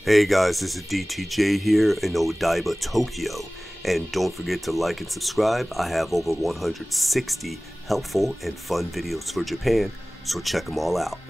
Hey guys, this is DTJ here in Odaiba, Tokyo. And don't forget to like and subscribe. I have over 160 helpful and fun videos for Japan, so check them all out.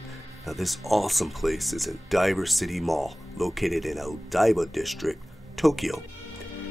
Now this awesome place is in Diver City Mall, located in Odaiba District, Tokyo.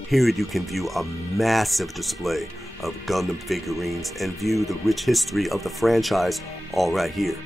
Here you can view a massive display of Gundam figurines and view the rich history of the franchise all right here.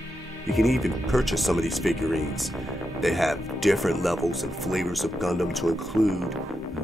You can even purchase some of these figurines. They have different levels and flavors of Gundam to include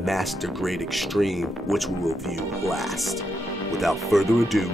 Master Grade Extreme, which we will view last. Without further ado,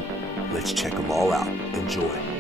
let's check them all out. Enjoy.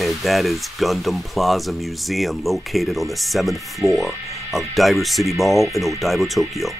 And that is Gundam Plaza Museum located on the 7th floor of Diver City Mall in Odaiba, Tokyo.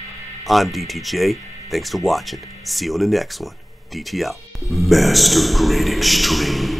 I'm DTJ. Thanks for watching. See you on the next one. DT out. Master Grade Extreme.